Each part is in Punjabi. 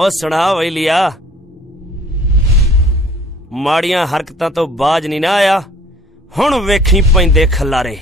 ਉਹ ਸੁਣਾ ਵੇ ਲਿਆ ਮਾੜੀਆਂ ਹਰਕਤਾਂ ਤੋਂ ਬਾਜ ਨਹੀਂ ਨਾ ਆਇਆ। ਹੁਣ ਵੇਖੀ ਪੈਂਦੇ ਖਲਾਰੇ।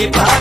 me party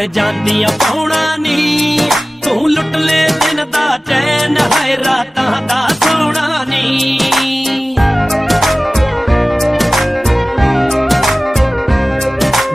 ਚੜ ਜਾਂਦੀਆਂ ਪਾਉਣਾ ਨੀ ਤੂੰ ਲੁੱਟ ਲੈ ਦਿਨ ਦਾ ਚੈਨ ਹੈ ਰਾਤਾਂ ਦਾ ਸੋਣਾ ਨੀ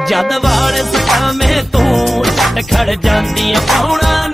ਜਦ ਵਾਰ ਸਕਾਵੇਂ ਤੂੰ ਛੱਡ ਖੜ ਜਾਂਦੀਆਂ ਪਾਉਣਾ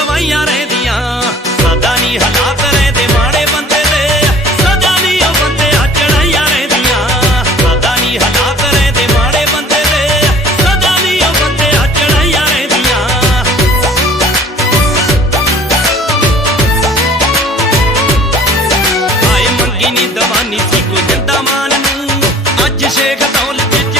ਦਵਾਈਆਂ ਰਹਿੰਦੀਆਂ। ਸਦਾ ਨਹੀਂ ਹਾਲਾਤ ਰਹਿੰਦੇ ਮਾੜੇ ਬੰਦੇ ਦੇ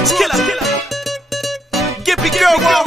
Rhodes killer. Gippy girl, girl.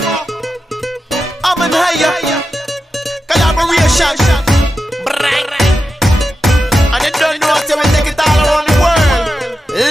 I'm in higher. Collaboration. And you don't know what we take it all around the world.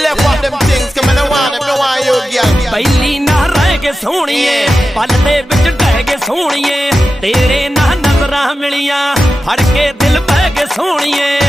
Left off them things, come in the one, if no one you girl. ਪਹਿਲੀ ਨਾ ਰਹਿ ਕੇ ਸੋਹਣੀਏ ਪਲ ਦੇ ਵਿੱਚ ਡਹਿ ਕੇ ਸੋਹਣੀਏ ਤੇਰੇ ਨਾਲ ਨਜ਼ਰਾਂ ਮਿਲੀਆਂ ਫੜ ਕੇ ਦਿਲ ਬਹਿ ਕੇ ਸੋਹਣੀਏ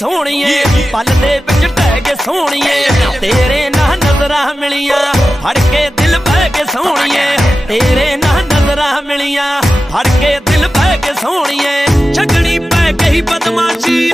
ਸੋਹਣੀਏ। ਪਲ ਦੇ ਵਿੱਚ ਟਹਿ ਕੇ ਸੋਹਣੀਏ। ਤੇਰੇ ਨਾਲ ਨਜ਼ਰਾਂ ਮਿਲੀਆਂ, ਫੜ ਕੇ ਦਿਲ ਬਹਿ ਕੇ ਸੋਹਣੀਏ। ਤੇਰੇ ਨਾਲ ਨਜ਼ਰਾਂ ਮਿਲੀਆਂ, ਫੜ ਕੇ ਦਿਲ ਬਹਿ ਕੇ ਸੋਹਣੀਏ। ਛਕਣੀ ਪੈ ਕੇ ਗਈ ਬਦਮਾਸ਼ੀ।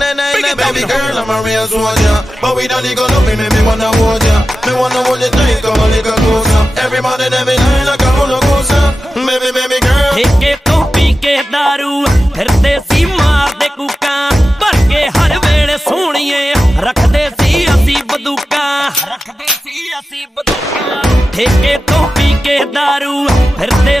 ya But we don't need go love me, make me wanna hold ya Me wanna hold you tight, come a little closer Every morning, every night, like a roller coaster Baby, baby girl ਠੇਕੇ ਤੋਂ ਪੀ ਕੇ दारू ਫਿਰਦੇ ਸੀ ਮਾਰਦੇ ਕੂਕਾਂ ਭਰ ਕੇ ਹਰ ਵੇਲੇ ਸੋਹਣੀਏ ਰੱਖਦੇ ਸੀ ਅਸੀਂ ਬੰਦੂਕਾਂ ਰੱਖਦੇ ਸੀ ਅਸੀਂ ਬੰਦੂਕਾਂ ਠੇਕੇ ਤੋਂ ਪੀ ਕੇ दारू ਫਿਰਦੇ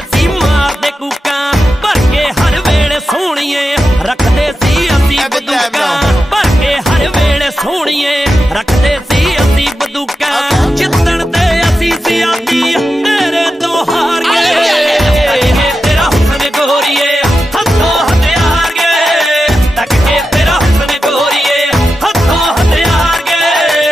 ਸੋਹਣੀਏ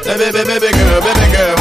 baby, baby, baby girl, baby girl.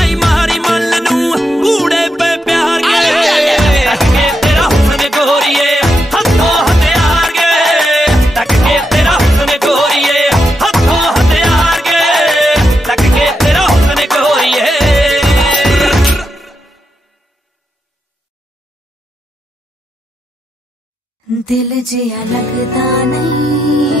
ਦਿਲ ਜਿਆ ਲੱਗਦਾ ਨਹੀਂ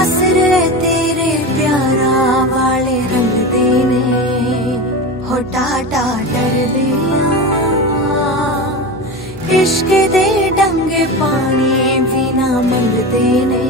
ਅਸਰੇ ਤੇਰੇ ਪਿਆਰਾ ਵਾਲੇ ਰੰਗਦੇ ਨੇ ਹੋ ਟਾਟਾ ਡਰਦੇ ਆ ਇਸ਼ਕ ਦੇ ਡੰਗੇ ਪਾਣੀ ਵੀ ਨਾ ਮੰਗਦੇ ਨੇ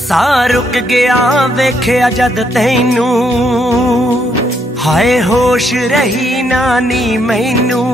ਸਾਹ ਰੁਕ ਗਿਆ ਵੇਖਿਆ ਜਦ ਤੈਨੂੰ ਹਾਏ ਹੋਸ਼ ਰਹੀ ਨਾ ਨੀ ਮੈਨੂੰ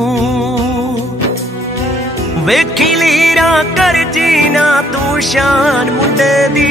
ਵੇਖੀ ਲੀਰਾ ਕਰ ਜੀਨਾ ਤੂੰ ਸ਼ਾਨ ਮੁੰਡੇ ਦੀ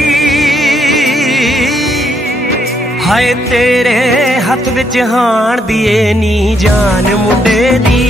ਹਾਏ ਤੇਰੇ ਹੱਥ ਵਿੱਚ ਹਾਣ ਦੀਏ ਨੀ ਜਾਨ ਮੁੰਡੇ ਦੀ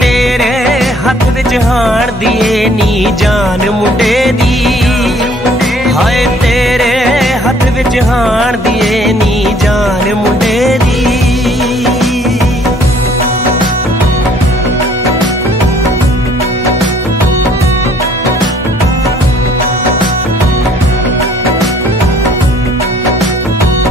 ਤੇਰੇ ਹੱਥ ਵਿੱਚ ਹਾਣ ਦੀਏ ਨੀ ਜਾਨ ਮੁੰਡੇ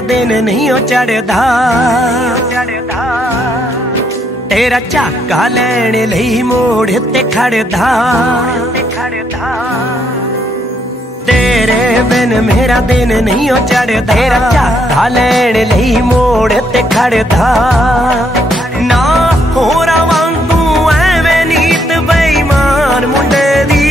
ਬਿਨ ਦਿਨ ਨਹੀਂ ਉਹ ਚੜਦਾ ਤੇਰਾ ਝਾਕਾ ਲੈਣ ਲਈ ਮੋੜ ਤੇ ਖੜਦਾ ਤੇਰੇ ਬਿਨ ਮੇਰਾ ਦਿਨ ਨਹੀਂ ਉਹ ਚੜਦਾ ਤੇਰਾ ਝਾਕਾ ਲੈਣ ਲਈ ਮੋੜ ਤੇ ਖੜਦਾ ਨਾ ਹੋਰਾਂ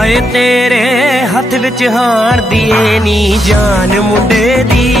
ਹਾਏ ਤੇਰੇ ਹੱਥ ਵਿੱਚ ਹਾਰ ਦੀਏ ਨੀ ਜਾਨ ਮੁੰਡੇ ਦੀ।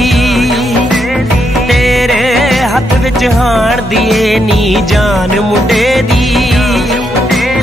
ਤੇਰੇ ਹੱਥ ਵਿੱਚ ਹਾਰ ਦੀਏ ਨੀ ਜਾਨ ਮੁੰਡੇ ਦੀ।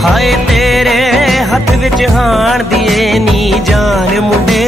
ਹਾਏ ਤੇਰੇ ਹੱਥ ਵਿੱਚ ਹਾਰ ਦੀਏ ਨੀ ਜਾਨ ਮੁੰਡੇ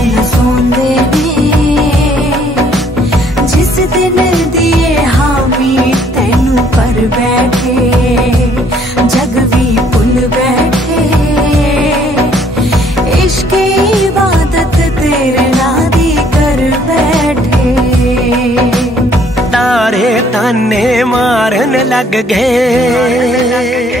ਲੱਗ ਗਏ।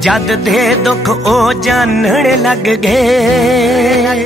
ਜਦ ਦੇ ਦੁੱਖ ਉਹ ਜਾਣਨ ਲੱਗ ਗਏ।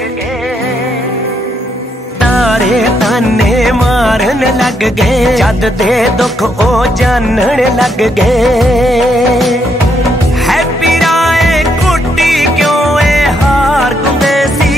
ਤਾਰੇ ਤਾਨੇ ਮਾਰਨ ਲੱਗ ਗਏ। ਜਦ ਦੇ ਦੁੱਖ ਉਹ ਜਾਣਨ ਲੱਗ ਗਏ। ਹੈਪੀ ਰਾਏ ਕੁੱਟੀ ਕਿਉਂ ਏ ਹਾਰ ਗੁੰਦੇ ਸੀ?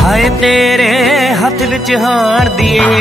ਹਾਏ ਤੇਰੇ ਹੱਥ ਵਿੱਚ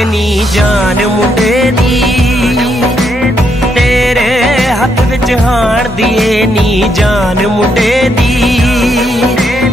ਨੀ ਜਾਨ ਮੁੰਡੇ ਦੀ। ਤੇਰੇ ਹੱਥ ਵਿੱਚ ਹਾਰ ਦੀਏ ਨੀ ਜਾਨ ਮੁੰਡੇ ਦੀ।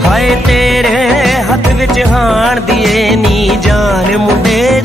ਹਾਏ ਤੇਰੇ ਹੱਥ ਵਿੱਚ ਹਾਰ ਦੀਏ ਨੀ ਜਾਨ ਮੁੰਡੇ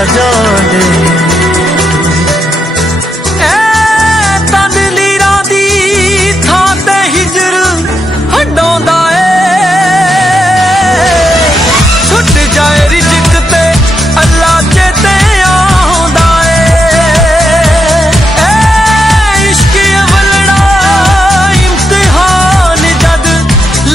सजा दे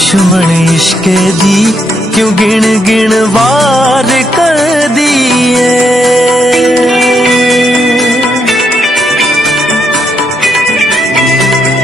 ਦੁਸ਼ਮਣ ਇਸ਼ਕ ਦੀ ਕਿਉਂ ਗਿਣ ਗਿਣ ਵਾਰ ਕਰਦੀ ਏ?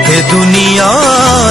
ਇਹ ਦੁਨੀਆ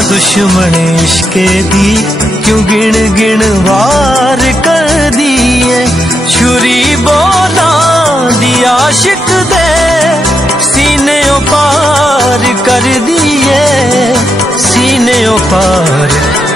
ਦੁਸ਼ਮਣ ਇਸ਼ਕ ਦੀ ਕਿਉਂ ਗਿਣ ਗਿਣ ਵਾਰ ਕਰਦੀ ਏ? ਛੁਰੀ ਬੋਲਾਂ ਦੀ ਆਸ਼ਿਕ ਦੇ ਸੀਨੇ ਉਪਾਰ ਕਰਦੀ ਏ। ਸੀਨੇ ਉਪਾਰ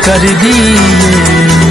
कर दिए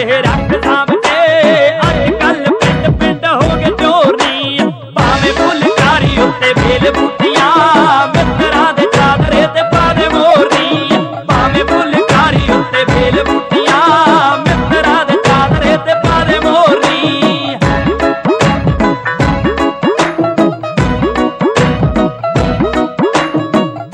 ਦੀ ਤੇਰਾ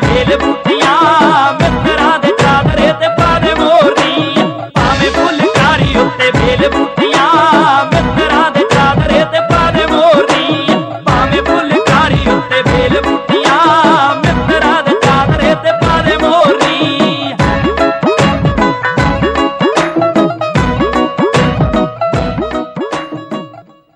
did.